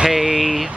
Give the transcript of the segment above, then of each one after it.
Hey,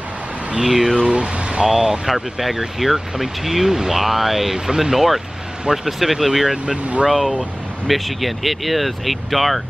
you all, Carpetbagger here, coming to you live from the north. More specifically, we are in Monroe, Michigan. It is a dark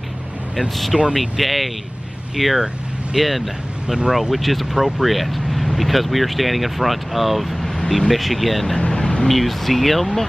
and stormy day here in Monroe, which is appropriate because we are standing in front of the Michigan Museum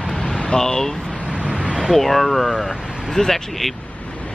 of Horror. This is actually a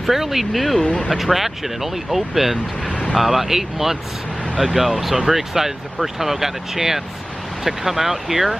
fairly new attraction. It only opened uh, about eight months ago. So I'm very excited. It's the first time I've gotten a chance to come out here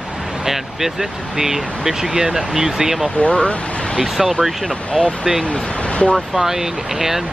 and visit the Michigan Museum of Horror, a celebration of all things horrifying and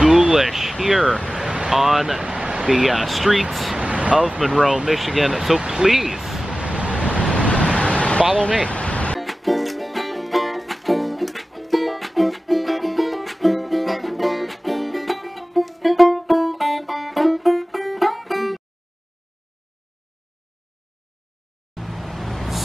ghoulish here on the uh, streets of Monroe, Michigan. So please, follow me.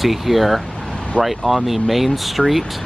See here right on the main street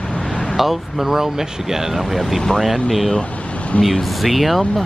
of Monroe, Michigan. We have the brand new Museum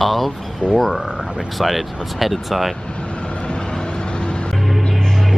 of Horror. I'm excited. Let's head inside.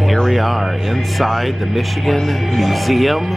Here we are inside the Michigan Museum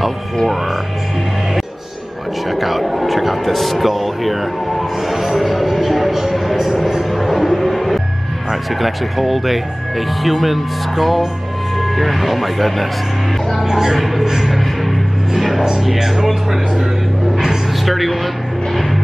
of Horror. Check out check out this skull here. All right, so you can actually hold a, a human skull here? Oh my goodness. Yeah, that one's pretty sturdy. Sturdy one?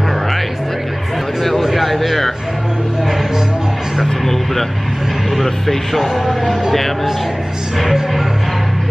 Alright. Look at, that little guy there. Got some little bit of little bit of facial damage.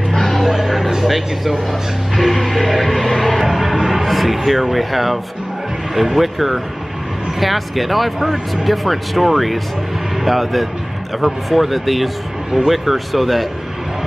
Oh. Thank you so much. See here we have a wicker casket. Now I've heard some different stories uh, that I've heard before that these were wicker so that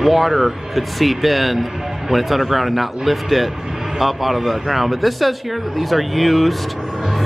water could seep in when it's underground and not lift it up out of the ground. But this says here that these are used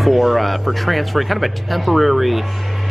for uh, for transferring, kind of a temporary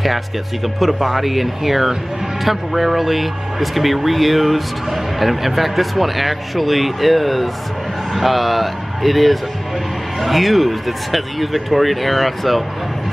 casket. So you can put a body in here temporarily. This can be reused. And in, fact, this one actually is, uh, it is used. It says used Victorian era, so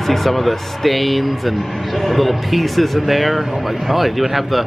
see some of the stains and little pieces in there. Oh my god, you even have the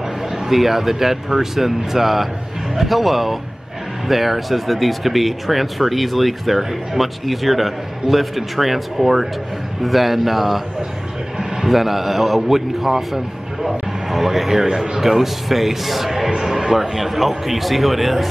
the uh, the dead person's uh, pillow there. It says that these could be transferred easily because they're much easier to lift and transport than uh, than a, a, wooden coffin. Oh, look at here, we got ghost face lurking. Oh, can you see who it is?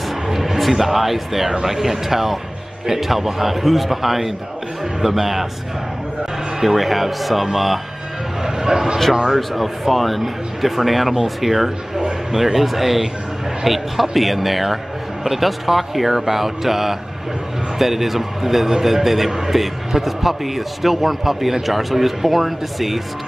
see the eyes there, but I can't tell. Can't tell behind who's behind the mask. Here we have some uh, jars of fun, different animals here. There is a a puppy in there, but it does talk here about uh, that it is a, they, they, they, they put this puppy, a stillborn puppy in a jar, so he was born deceased.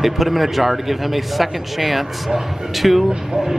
They put him in a jar to give him a second chance to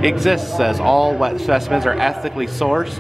exist, says all wet specimens are ethically sourced,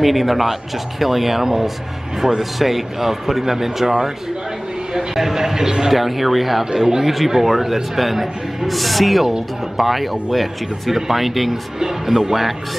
meaning they're not just killing animals for the sake of putting them in jars. Down here we have a Ouija board that's been sealed by a witch. You can see the bindings and the wax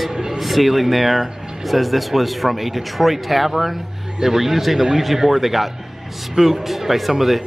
sealing there. It says this was from a Detroit tavern. They were using the Ouija board. They got spooked by some of the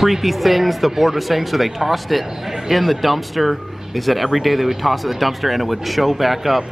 creepy things the board was saying, so they tossed it in the dumpster. They said every day they would toss it in the dumpster and it would show back up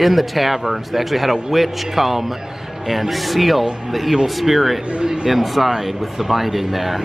in the tavern. So they actually had a witch come and seal the evil spirit inside with the binding there.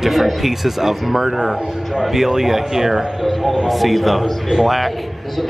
Different pieces of murderabilia here. You see the Black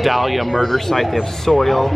Dahlia murder site. They have soil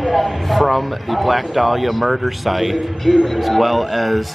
from the Black Dahlia murder site as well as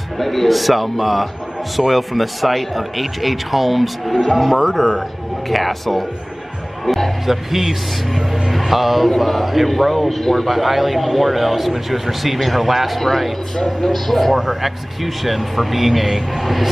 some uh, soil from the site of H.H. H. Holmes' murder castle the piece of uh, a robe worn by Aileen Wuornos when she was receiving her last rites before her execution for being a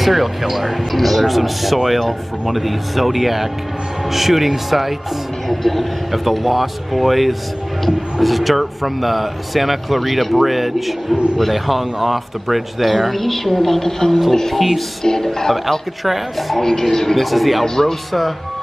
serial killer. Uh, there's some soil from one of these Zodiac shooting sites of the Lost Boys. This is dirt from the Santa Clarita Bridge where they hung off the bridge there. Are you sure about the phone? A little piece of Alcatraz. This is the Alrosa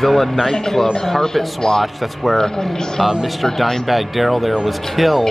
Villa nightclub carpet swatch. That's where uh, Mr. Dimebag Darrell there was killed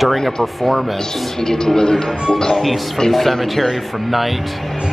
during a performance. Piece from the cemetery from Night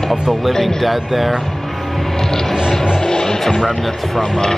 of the Living Dead there. And some remnants from uh,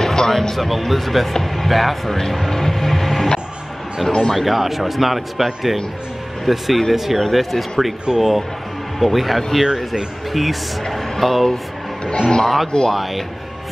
the crimes of Elizabeth Bathory. And oh my gosh, I was not expecting to see this here. This is pretty cool. What we have here is a piece of Mogwai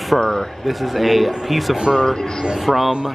fur. This is a piece of fur from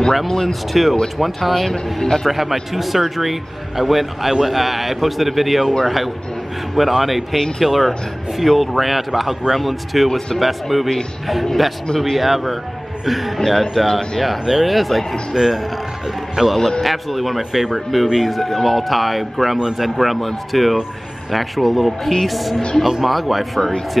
Gremlins 2, which one time after I had my tooth surgery, I went, I went, I posted a video where I went on a painkiller fueled rant about how Gremlins 2 was the best movie, best movie ever. And uh, yeah, there it is. Like, I love absolutely one of my favorite movies of all time, Gremlins and Gremlins 2. An actual little piece of Mogwai fur. You can see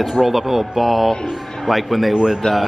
it's rolled up in a little ball, like when they would uh,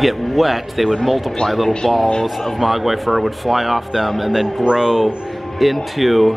get wet, they would multiply little balls of Mogwai fur would fly off them and then grow into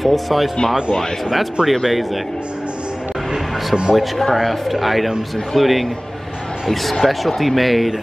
full-size Mogwai. So that's pretty amazing. Some witchcraft items, including a specialty made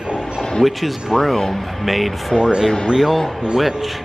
witch's broom made for a real witch.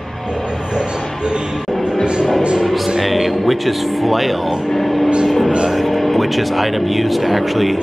There's a witch's flail, a witch's item used to actually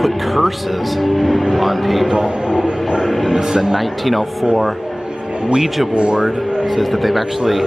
put curses on people. And this is a 1904 Ouija board. It says that they've actually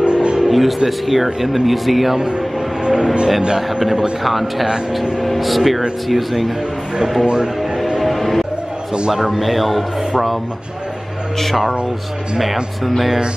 used this here in the museum and uh, have been able to contact spirits using the board. It's a letter mailed from Charles Manson there.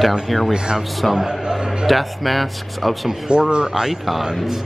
Down here we have some death masks of some horror icons.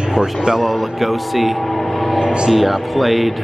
Of course, Bela Lugosi, he uh, played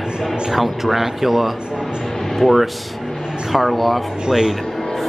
Count Dracula. Boris Karloff played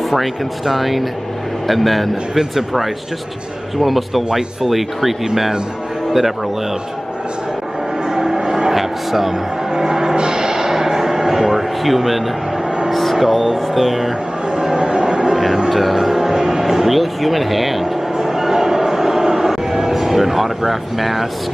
Frankenstein. And then Vincent Price, just, just one of the most delightfully creepy men that ever lived. Have some human skulls there. And uh, a real human hand. An autographed mask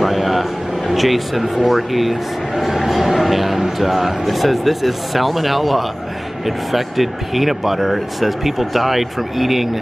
by uh, Jason Voorhees. And uh, it says this is salmonella infected peanut butter. It says people died from eating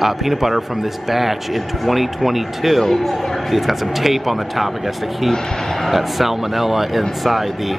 uh, peanut butter from this batch in 2022. See, it's got some tape on the top, I guess, to keep that salmonella inside the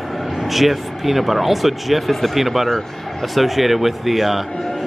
Jif peanut butter. Also, Jif is the peanut butter associated with the uh,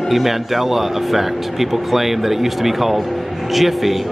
the Mandela effect. People claim that it used to be called Jiffy,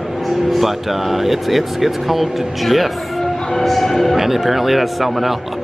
but uh, it's it's it's called Jif, and apparently it has salmonella.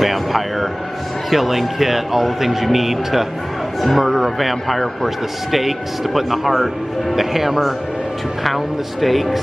Vampire killing kit, all the things you need to murder a vampire. Of course, the stakes to put in the heart, the hammer to pound the stakes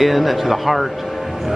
into the heart,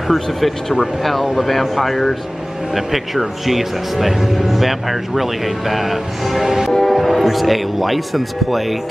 crucifix to repel the vampires, and a picture of Jesus. The vampires really hate that. There's a license plate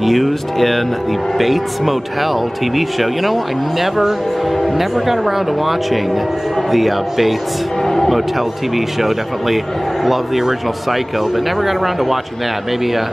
used in the Bates Motel TV show. You know, I never, never got around to watching the uh, Bates Motel TV show. Definitely love the original Psycho, but never got around to watching that. Maybe uh,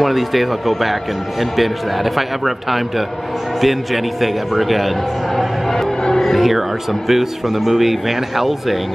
one of these days I'll go back and, and binge that if I ever have time to binge anything ever again. And here are some booths from the movie Van Helsing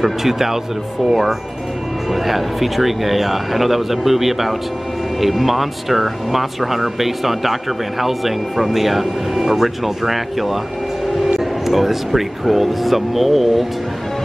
from 2004, featuring a. Uh, I know that was a movie about a monster, monster hunter based on Dr. Van Helsing from the uh, original Dracula. Oh, this is pretty cool. This is a mold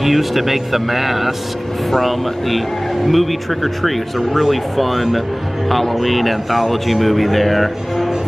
used to make the mask from the movie Trick or Treat. It's a really fun Halloween anthology movie there.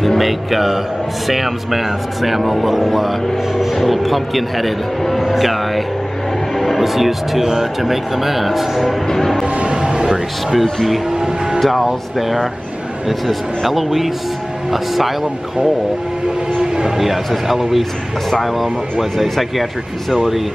They make uh, Sam's mask. Sam, the little, uh, little pumpkin-headed guy, was used to uh, to make the mask. Very spooky dolls there. It says Eloise Asylum Cole. Yeah, it says Eloise Asylum was a psychiatric facility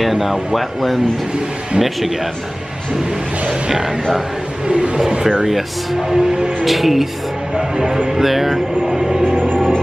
in uh, Westland, Michigan. And uh, various teeth there.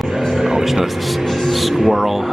I always notice this squirrel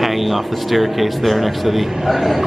hanging off the staircase there next to the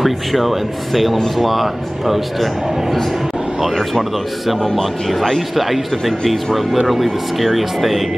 Creep Show and Salem's Lot poster. Oh, there's one of those cymbal monkeys. I used to I used to think these were literally the scariest thing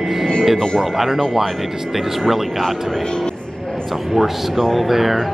in the world. I don't know why. They just they just really got to me. It's a horse skull there.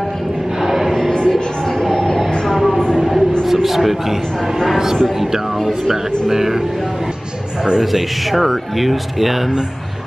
Some spooky spooky dolls back there. There is a shirt used in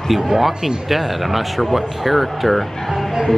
The Walking Dead. I'm not sure what character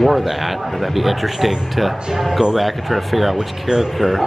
wore that. But that'd be interesting to go back and try to figure out which character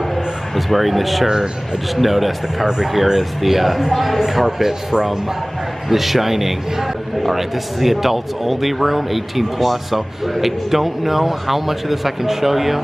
was wearing this shirt. I just noticed the carpet here is the uh, carpet from The Shining. All right, this is the adults only room, 18 plus. So I don't know how much of this I can show you.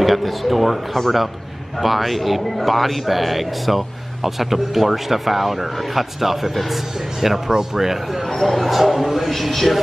We got this door covered up by a body bag. So I'll just have to blur stuff out or, cut stuff if it's inappropriate.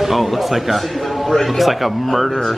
Oh, it looks like a looks like a murder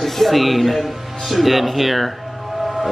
scene in here.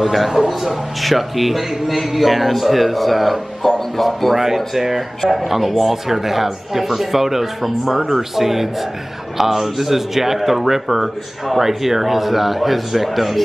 We got Chucky and his, uh, bride there. On the walls here they have different photos from murder scenes. Uh, this is Jack the Ripper right here, his, uh, his victims.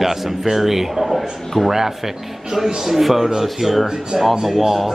Got some very graphic photos here on the wall.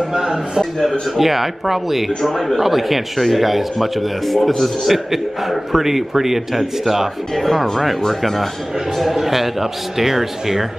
Yeah, I probably probably can't show you guys much of this. This is pretty pretty intense stuff. All right, we're gonna head upstairs here.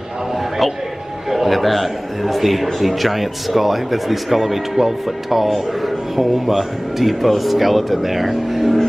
Look at that. It is the, the giant skull. I think that's the skull of a 12 foot tall Home Depot skeleton there.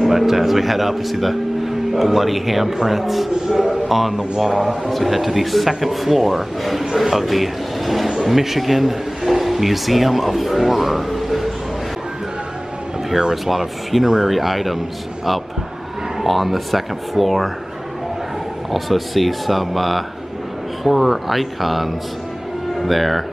But uh, as we head up, we see the bloody handprints on the wall as we head to the second floor of the Michigan Museum of Horror. Up here was a lot of funerary items up on the second floor. Also see some uh, horror icons there.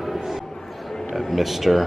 Got Mr.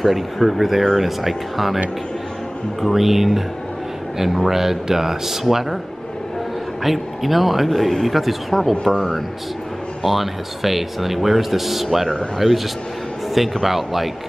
Freddy Krueger there in his iconic green and red uh, sweater. I, you know, I, he got these horrible burns on his face, and then he wears this sweater. I always just think about like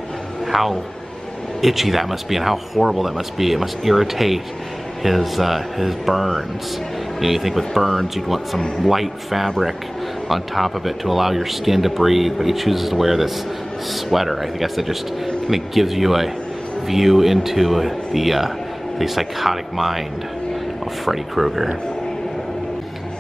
how itchy that must be and how horrible that must be. It must irritate his uh, his burns. You know, you think with burns you'd want some light fabric on top of it to allow your skin to breathe, but he chooses to wear this sweater. I guess that just kind of gives you a view into the uh, the psychotic mind of Freddy Krueger.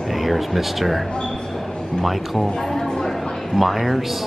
And here's Mr. Michael Myers.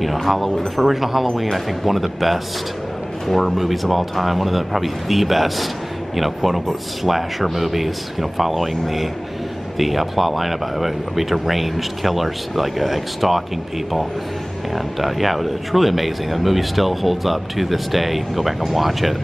You know, Halloween, the original Halloween, I think one of the best horror movies of all time. One of the, probably the best, you know, quote unquote slasher movies, you know, following the the uh, plot line about uh, a deranged killers, like, uh, stalking people. And uh, yeah, it really amazing. The movie still holds up to this day. You can go back and watch it.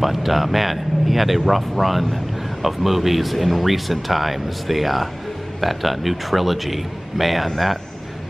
But uh, man, he had a rough run of movies in recent times. The uh, that uh, new trilogy, man, that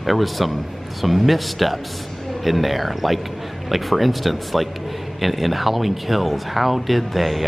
there was some some missteps in there. Like like for instance, like in, in Halloween Kills, how did they?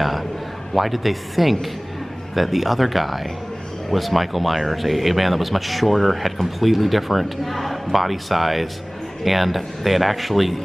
Why did they think that the other guy was Michael Myers, a, a man that was much shorter, had completely different body size, and they had actually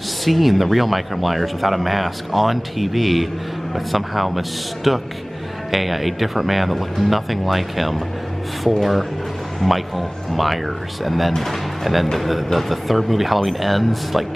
seen the real Michael Myers without a mask on TV, but somehow mistook a, a different man that looked nothing like him for Michael Myers. And then and then the, the, the, third movie, Halloween Ends, like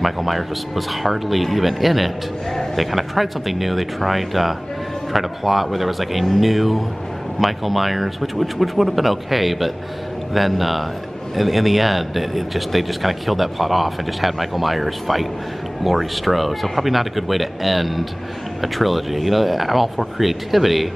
Michael Myers was, was hardly even in it. They kind of tried something new. They tried uh, tried a plot where there was like a new Michael Myers, which which which would have been okay, but then uh, in, in the end, it, it just they just kind of killed that plot off and just had Michael Myers fight Laurie Strode. So probably not a good way to end a trilogy. You know, I'm all for creativity,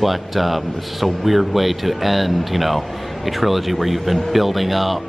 but um, it's just a weird way to end, you know, a trilogy where you've been building up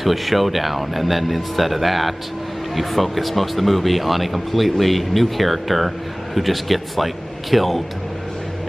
to a showdown, and then instead of that, you focus most of the movie on a completely new character who just gets like killed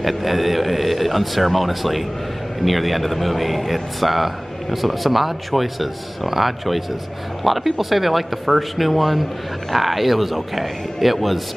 at, at, unceremoniously near the end of the movie. It's uh, some, some, odd choices, some odd choices. A lot of people say they like the first new one. Ah, it was okay. It was,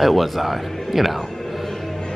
it was, uh, you know,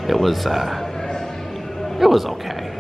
it was, uh, it was okay.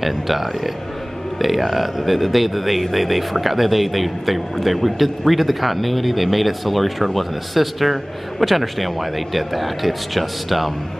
And uh, they, uh, they, they, they, they, they forgot, they, they, they, they, they redid, redid the continuity. They made it so Laurie Strode wasn't his sister, which I understand why they did that. It's just, um,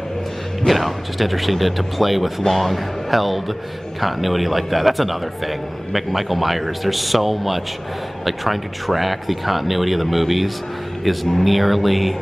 you know, just interesting to, to play with long held continuity like that. That's another thing. Michael Myers, there's so much, like trying to track the continuity of the movies is nearly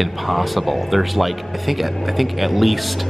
impossible. There's like, I think, I think at least,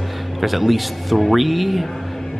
there's at least three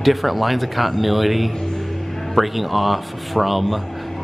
different lines of continuity breaking off from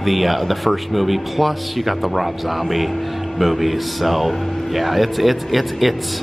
the uh, the first movie. Plus, you got the Rob Zombie movies. So yeah, it's it's it's it's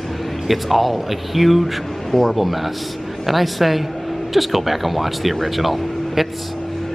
it's all a huge horrible mess. And I say, just go back and watch the original. It's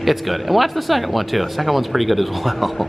it's good. And watch the second one too. The second one's pretty good as well.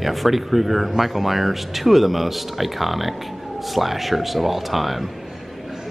yeah, Freddy Krueger, Michael Myers, two of the most iconic slashers of all time.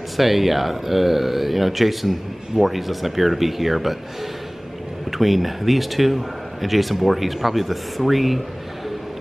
Say, yeah, uh, you know, Jason Voorhees doesn't appear to be here, but between these two and Jason Voorhees, probably the three,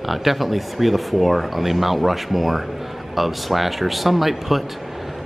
uh, definitely three of the four on the Mount Rushmore of slashers. Some might put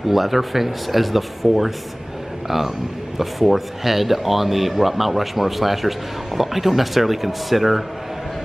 Leatherface as the fourth, um, the fourth head on the Mount Rushmore of slashers. Although I don't necessarily consider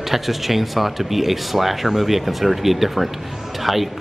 Texas Chainsaw to be a slasher movie. I consider it to be a different type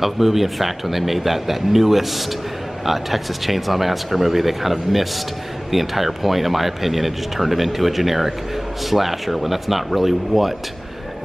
of movie. In fact, when they made that that newest uh, Texas Chainsaw Massacre movie, they kind of missed the entire point, in my opinion. It just turned him into a generic slasher when that's not really what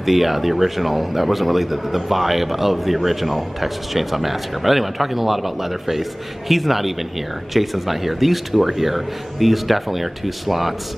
the uh, the original. That wasn't really the, the vibe of the original Texas Chainsaw Massacre. But anyway, I'm talking a lot about Leatherface. He's not even here. Jason's not here. These two are here. These definitely are two slots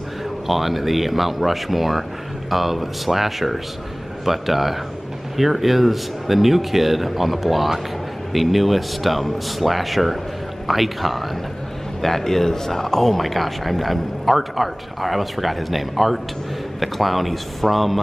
on the Mount Rushmore of slashers. But uh, here is the new kid on the block, the newest um, slasher icon. That is, uh, oh my gosh, I'm, I'm Art Art. I almost forgot his name. Art the Clown. He's from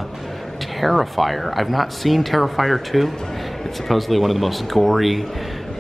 Terrifier. I've not seen Terrifier 2. It's supposedly one of the most gory,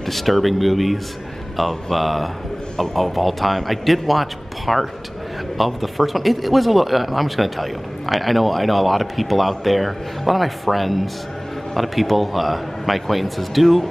disturbing movies of, uh, of, of, all time. I did watch part of the first one. It, it was a little, uh, I'm just gonna tell you. I, I, know I know a lot of people out there, a lot of my friends, a lot of people, uh, my acquaintances do,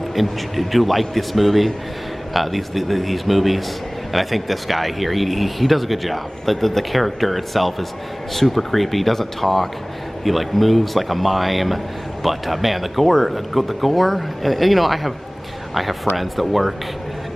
do like this movie, uh, these, the, these movies. And I think this guy here, he, he, he does a good job. The, the, the character itself is super creepy. He doesn't talk. He like moves like a mime, but uh, man, the gore, the gore, and, and, you know, I have, I have friends that work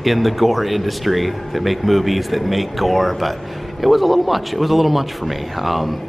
in the gore industry that make movies that make gore, but it was a little much. It was a little much for me. Um,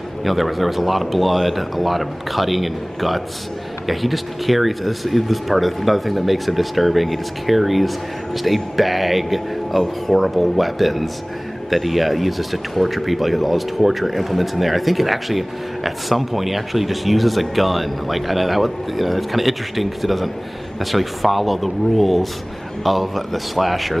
you know, there was there was a lot of blood, a lot of cutting and guts. Yeah, he just carries this. This part of another thing that makes him disturbing. He just carries just a bag of horrible weapons that he uh, uses to torture people. He has all his torture implements in there. I think it actually, at some point, he actually just uses a gun. Like, and would, you know, it's kind of interesting because it doesn't necessarily follow the rules of the slasher.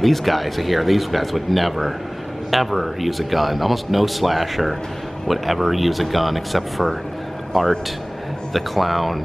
These guys are here, these guys would never, ever use a gun. Almost no slasher would ever use a gun except for Art the Clown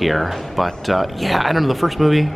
here. But uh, yeah, I don't know, the first movie,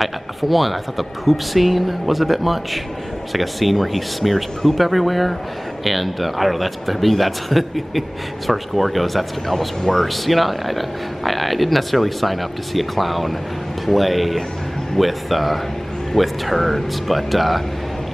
I, for one, I thought the poop scene was a bit much. It's like a scene where he smears poop everywhere. And uh, I don't know, that's, to me, that's, as far as gore goes, that's almost worse. You know, I, I, I, didn't necessarily sign up to see a clown play with, uh, with turds, but uh,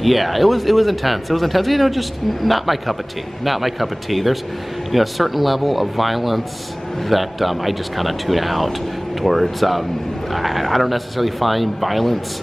yeah, it was it was intense. It was intense. You know, just not my cup of tea. Not my cup of tea. There's, you know, a certain level of violence that um, I just kind of tune out towards. Um, I, I, don't necessarily find violence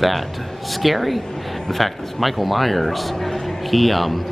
that scary. In fact, Michael Myers, he, um,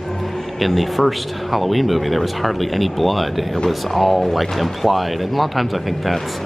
in the first Halloween movie, there was hardly any blood. It was all like implied. And a lot of times I think that's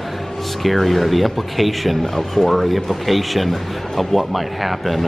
scarier, the implication of horror, the implication of what might happen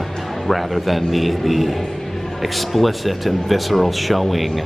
rather than the, the explicit and visceral showing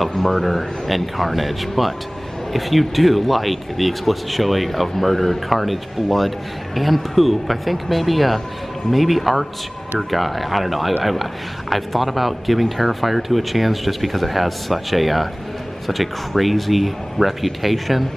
of murder and carnage. But if you do like the explicit showing of murder, carnage, blood, and poop, I think maybe uh, maybe Art's your guy. I don't know. I, have thought about giving Terrifier 2 a chance just because it has such a uh, such a crazy reputation.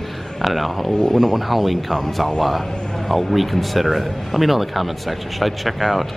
I don't know. When, when Halloween comes, I'll uh, I'll reconsider it. Let me know in the comments section. Should I check out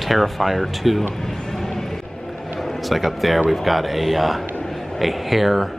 Terrifier 2? It's like up there we've got a uh, a hair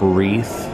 wreath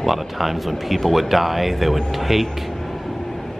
a lot of times when people would die, they would take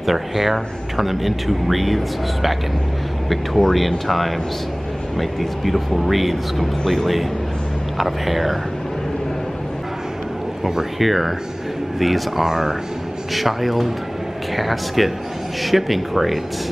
their hair, turn them into wreaths. back in Victorian times, make these beautiful wreaths completely out of hair. Over here, these are child casket shipping crates.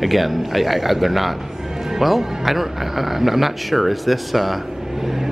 Again, I, I, they're not. Well, I don't. I, am not sure. Is this uh,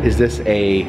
is this a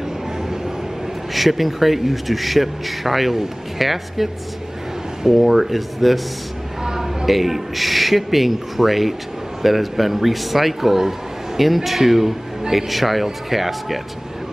shipping crate used to ship child caskets? Or is this a shipping crate that has been recycled into a child's casket?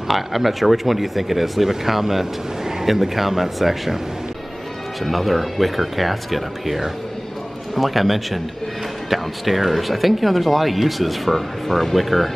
I, am not sure. Which one do you think it is? Leave a comment in the comment section. There's another wicker casket up here. And like I mentioned, downstairs. I think you know there's a lot of uses for for a wicker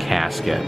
casket.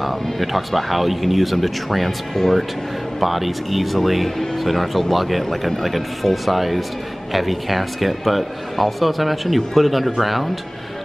Um, it talks about how you can use them to transport bodies easily, so you don't have to lug it like a like a full-sized heavy casket. But also, as I mentioned, you put it underground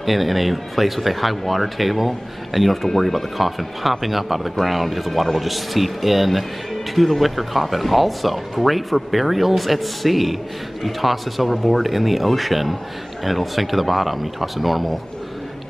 in, in a place with a high water table, and you don't have to worry about the coffin popping up out of the ground because the water will just seep in to the wicker coffin. Also, great for burials at sea. You toss this overboard in the ocean, and it'll sink to the bottom. You toss a normal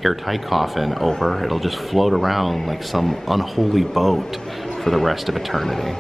airtight coffin over, it'll just float around like some unholy boat for the rest of eternity.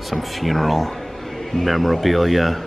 Some funeral memorabilia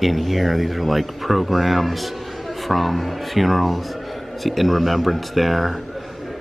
in here. These are like programs from funerals. See in remembrance there.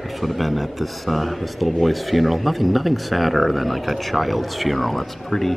This would have been at this uh, this little boy's funeral. Nothing nothing sadder than like a child's funeral. That's pretty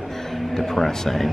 depressing.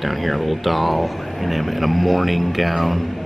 Down here, a little doll in a, in a mourning gown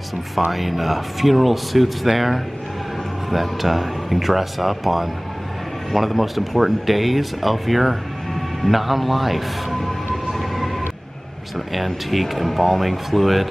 some fine uh, funeral suits there that uh, you can dress up on one of the most important days of your non-life. Some antique embalming fluid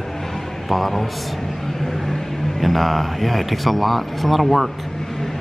bottles. And uh, yeah, it takes a lot, it takes a lot of work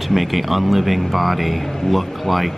to make a unliving body look like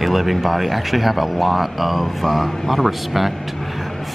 a living body. I actually have a lot of uh, a lot of respect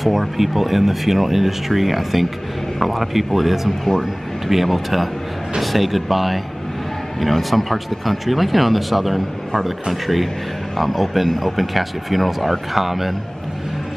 for people in the funeral industry. I think for a lot of people it is important to be able to, to say goodbye. You know, in some parts of the country, like you know, in the southern part of the country, um, open open casket funerals are common.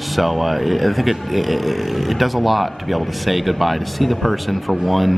So uh, I think it, it, it does a lot to be able to say goodbye, to see the person for one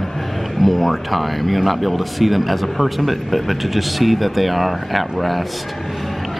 more time. You know, not be able to see them as a person, but but, but to just see that they are at rest.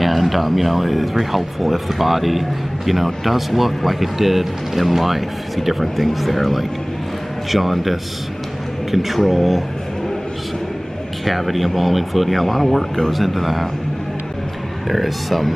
And um, you know, it's very helpful if the body, you know, does look like it did in life. You see different things there, like jaundice control, cavity embalming fluid. Yeah, a lot of work goes into that. There is some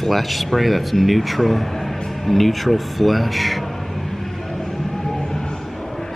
flesh spray that's neutral, neutral flesh.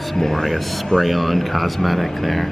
Some more, I guess, spray on cosmetic there.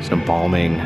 Some embalming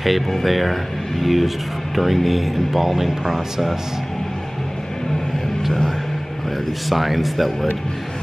table there used during the embalming process. And uh, oh these signs that would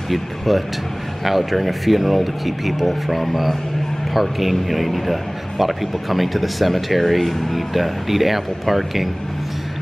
you'd put out during a funeral to keep people from uh, parking. You know, you need a, a, lot of people coming to the cemetery. You need uh, need ample parking.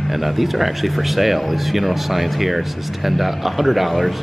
And uh, these are actually for sale. These funeral signs here. It says ten hundred dollars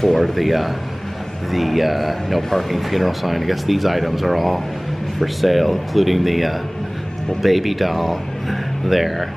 for the uh, the uh, no parking funeral sign. I guess these items are all for sale, including the uh, little baby doll there.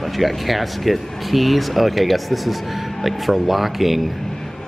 But you got casket keys. Okay, I guess this is like for locking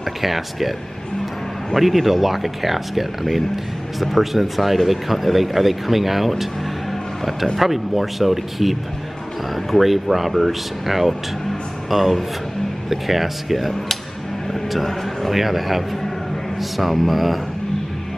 a casket. Why do you need to lock a casket? I mean, is the person inside, are they, are they, are they coming out? But uh, probably more so to keep uh, grave robbers out of the casket. But, uh, oh yeah, they have some uh,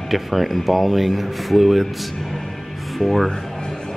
different embalming fluids for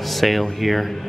sale here.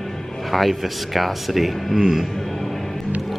High viscosity. Hmm.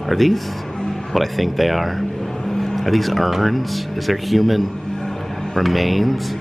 Are these what I think they are? Are these urns? Is there human remains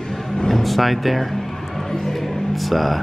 inside there? It's uh,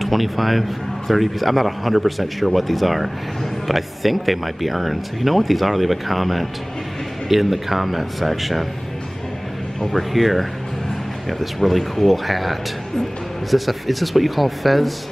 25, 30 pieces. I'm not 100% sure what these are, but I think they might be urns. If you know what these are, leave a comment in the comment section. Over here, you have this really cool hat. Is this a, is this what you call a fez?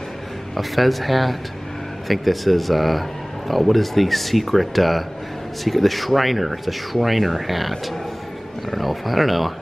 A fez hat? I think this is, uh, oh, what is the secret, uh, secret, the Shriner. It's a Shriner hat. I don't know if, I don't know.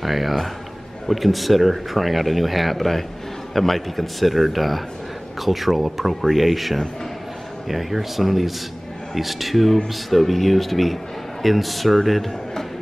I uh, would consider trying out a new hat, but I, that might be considered uh, cultural appropriation. Yeah, here's some of these, these tubes that would be used to be inserted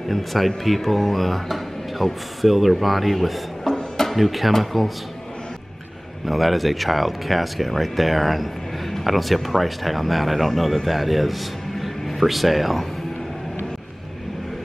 inside people uh, to help fill their body with new chemicals. Now that is a child casket right there, and I don't see a price tag on that. I don't know that that is for sale.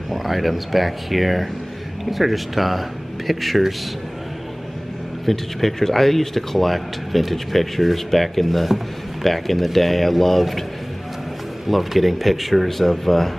More items back here. These are just uh, pictures, vintage pictures. I used to collect vintage pictures back in the back in the day. I loved loved getting pictures of uh,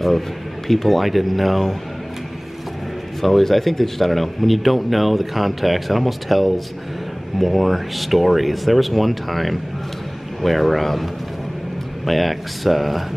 of people I didn't know. It's always I think they just I don't know when you don't know the context, it almost tells more stories. There was one time where um, my ex, uh,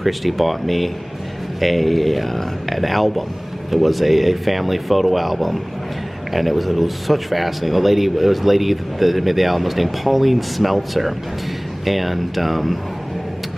Christy, bought me a uh, an album. It was a, a family photo album, and it was it was such fascinating. The lady it was lady that made the album was named Pauline Smeltzer, and um,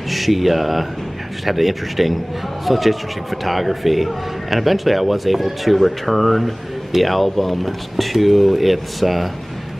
she uh, just had an interesting, such interesting photography. And eventually, I was able to return the album to its uh,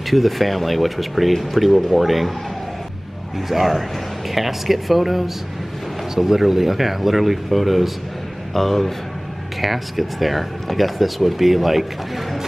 to the family, which was pretty pretty rewarding. These are casket photos. So literally, okay, literally photos of caskets there. I guess this would be like,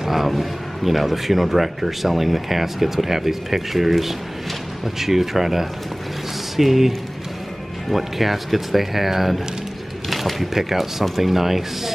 um, you know, the funeral director selling the caskets would have these pictures. Let you try to see what caskets they had. Help you pick out something nice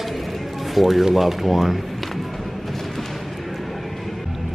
for your loved one.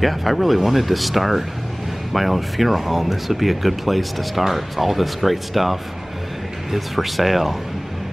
Yeah, if I really wanted to start my own funeral home, this would be a good place to start. All this great stuff is for sale.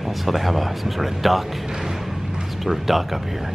Also, they have a, some sort of duck, some sort of duck up here.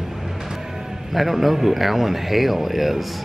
I don't know who Alan Hale is,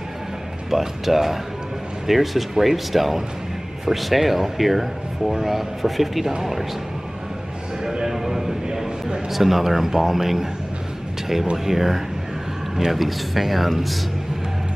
but uh, there's his gravestone for sale here for uh, for fifty dollars. It's another embalming table here. You have these fans.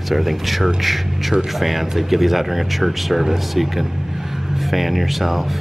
So I think church church fans. They give these out during a church service so you can fan yourself.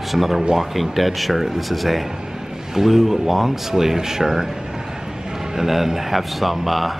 It's another Walking Dead shirt. This is a blue long sleeve shirt. And then have some uh,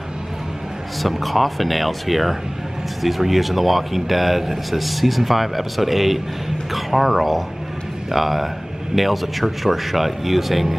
some coffin nails here. So these were used in The Walking Dead. It says season five, episode eight. Carl uh, nails a church door shut using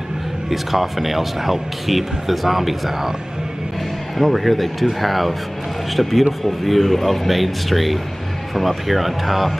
these coffin nails to help keep the zombies out. And over here they do have just a beautiful view of Main Street from up here on top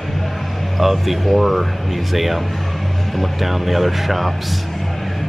of the Horror Museum and look down the other shops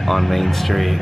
on Main Street.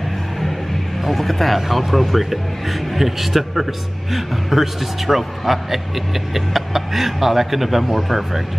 Oh, look at that. How appropriate. just a hearse. A hearse just drove by. oh, that couldn't have been more perfect.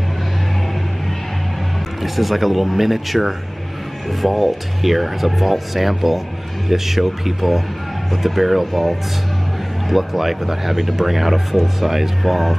This is like a little miniature vault here. It's a vault sample. Just show people what the burial vaults look like without having to bring out a full-sized vault.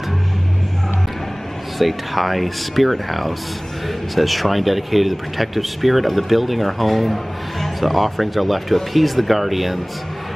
Is a Thai spirit house. It says shrine dedicated to the protective spirit of the building or home. So offerings are left to appease the guardians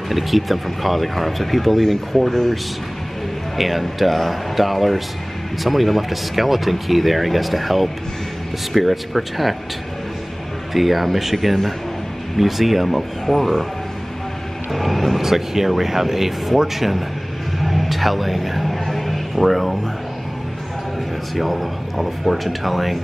and to keep them from causing harm. So people leaving quarters and uh, dollars. And someone even left a skeleton key there, I guess, to help the spirits protect the uh, Michigan Museum of Horror. It looks like here we have a fortune telling room. You can see all the, all the fortune telling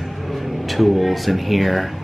tools in here.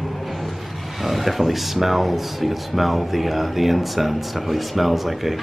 Uh, definitely smells, you can smell the, uh, the incense, definitely smells like a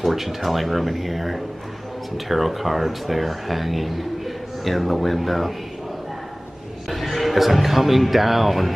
fortune telling room in here. Some tarot cards there hanging in the window. As I'm coming down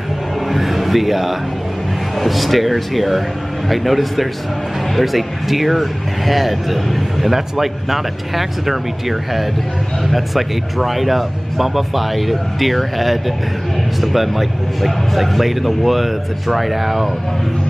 the, uh, the stairs here, I noticed there's there's a deer head, and that's like not a taxidermy deer head. That's like a dried up, mummified deer head. Just been like like like laid in the woods and dried out.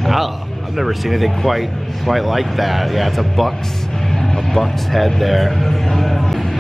Oh, I've never seen anything quite quite like that. Yeah, it's a buck's a buck's head there.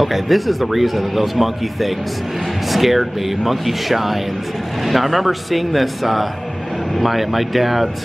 Okay, this is the reason that those monkey things scared me. Monkey shines. Now I remember seeing this. Uh, my my dad's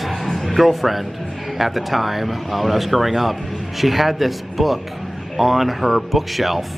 girlfriend at the time uh, when I was growing up, she had this book on her bookshelf,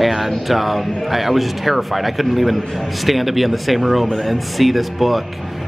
and um, I, I, was just terrified. I couldn't even stand to be in the same room and, and, see this book.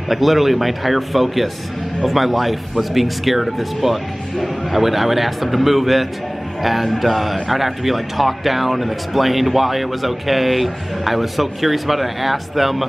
Like literally, my entire focus of my life was being scared of this book. I would I would ask them to move it. And uh, I'd have to be like talked down and explained why it was okay. I was so curious about it. I asked them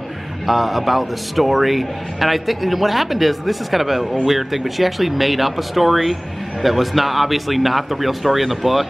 uh, about the story. And I think what happened is, this is kind of a, a, weird thing, but she actually made up a story that was not obviously not the real story in the book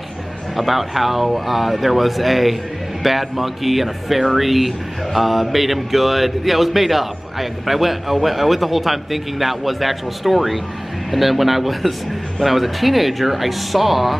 about how uh, there was a bad monkey and a fairy uh, made him good. Yeah, it was made up. I, I, went, I, went, I went the whole time thinking that was the actual story. And then when I was when I was a teenager, I saw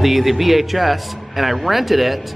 the, the VHS and I rented it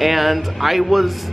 and I was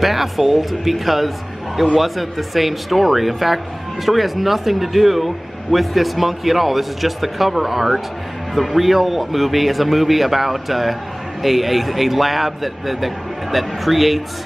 baffled because it wasn't the same story. In fact, the story has nothing to do with this monkey at all. This is just the cover art. The real movie is a movie about uh, a, a, a, lab that, that, that, that creates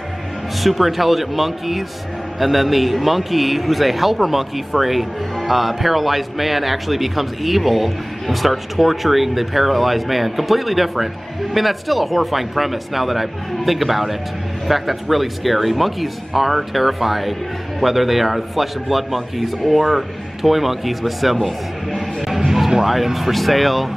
super intelligent monkeys and then the monkey, who's a helper monkey for a uh, paralyzed man, actually becomes evil and starts torturing the paralyzed man. Completely different. I mean, that's still a horrifying premise now that I think about it. In fact, that's really scary. Monkeys are terrifying, whether they are flesh and blood monkeys or toy monkeys with cymbals. There's more items for sale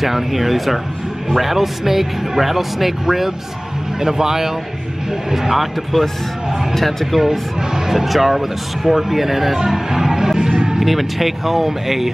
down here. These are rattlesnake, rattlesnake ribs in a vial. There's octopus tentacles. A jar with a scorpion in it. You can even take home a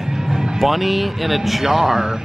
bunny in a jar.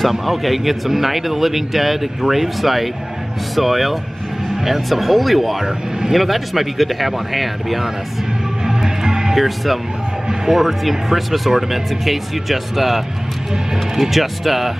Some, okay, you can get some Night of the Living Dead gravesite soil and some holy water. You know, that just might be good to have on hand, to be honest. Here's some horror themed Christmas ornaments in case you just, uh, you just, uh,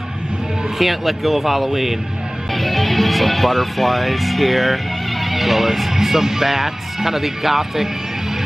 can't let go of Halloween. Some butterflies here, as well as some bats, kind of the gothic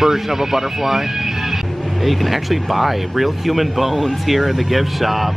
version of a butterfly. And you can actually buy real human bones here in the gift shop.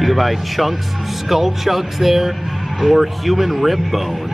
You can buy chunks, skull chunks there, or human rib bones.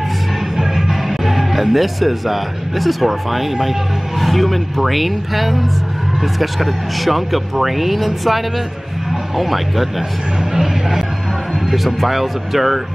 And this is uh, this is horrifying. My human brain pens. It's just got a chunk of brain inside of it. Oh my goodness. Here's some vials of dirt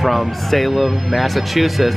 from Salem, Massachusetts,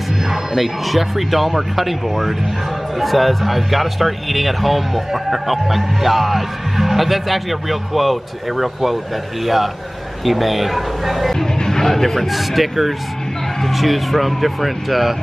and a Jeffrey Dahmer cutting board. It says, I've got to start eating at home more. oh my gosh. That's actually a real quote, a real quote that he, uh, he made. Uh, different stickers to choose from, different uh,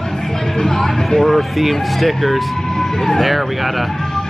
horror themed stickers. And there we got a,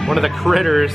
one of the critters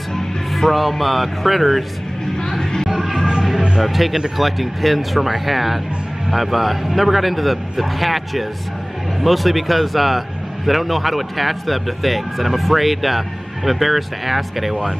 from uh, Critters. I've taken to collecting pins for my hat. I've uh, never got into the, the patches, mostly because uh, I don't know how to attach them to things, and I'm afraid, uh, I'm embarrassed to ask anyone.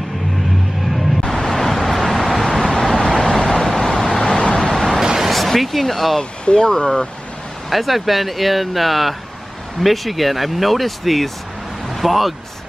Speaking of horror, as I've been in uh, Michigan, I've noticed these bugs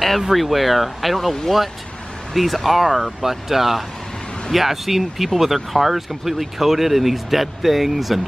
everywhere. I don't know what these are, but uh, yeah, I've seen people with their cars completely coated in these dead things and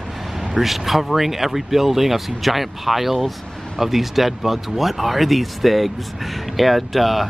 they're just covering every building. I've seen giant piles of these dead bugs. What are these things? And uh,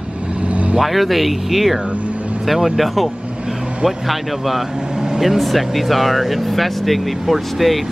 why are they here? Does anyone know what kind of uh, insect these are infesting the poor state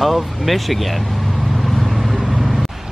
of Michigan?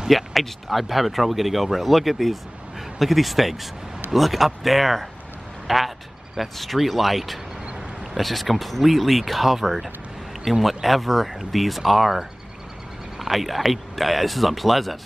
Yeah, I just, I'm having trouble getting over it. Look at these, look at these things. Look up there at that street light that's just completely covered in whatever these are. I, I, I, this is unpleasant.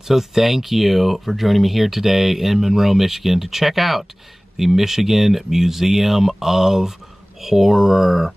So thank you for joining me here today in Monroe, Michigan to check out the Michigan Museum of Horror.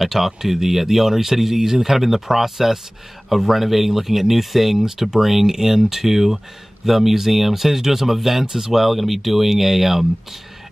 I talked to the uh, the owner. He said he's, he's kind of in the process of renovating, looking at new things to bring into the museum. Since he's doing some events as well, going to be doing a um,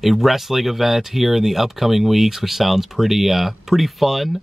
a wrestling event here in the upcoming weeks, which sounds pretty uh, pretty fun.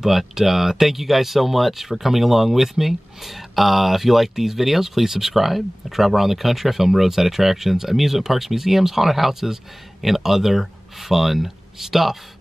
But uh, thank you guys so much for coming along with me. Uh, if you like these videos, please subscribe. I travel around the country. I film roadside attractions, amusement parks, museums, haunted houses, and other fun stuff.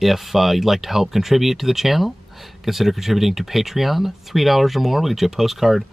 If uh, you'd like to help contribute to the channel, consider contributing to Patreon. $3 or more will get you a postcard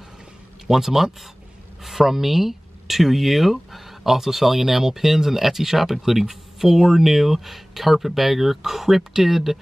once a month from me to you. Also selling enamel pins in the Etsy shop, including four new Carpetbagger Cryptid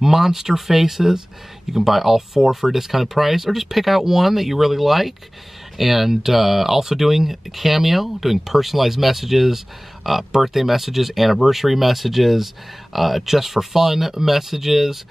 monster faces. You can buy all four for a discounted price or just pick out one that you really like. And uh, also doing Cameo, doing personalized messages, uh, birthday messages, anniversary messages, uh, just for fun messages.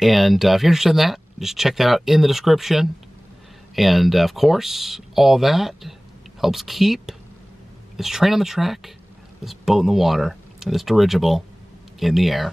And uh, if you're interested in that, just check that out in the description. And of course, all that helps keep this train on the track, this boat in the water, and this dirigible in the air.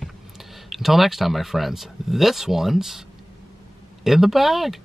Until next time, my friends, this one's in the bag.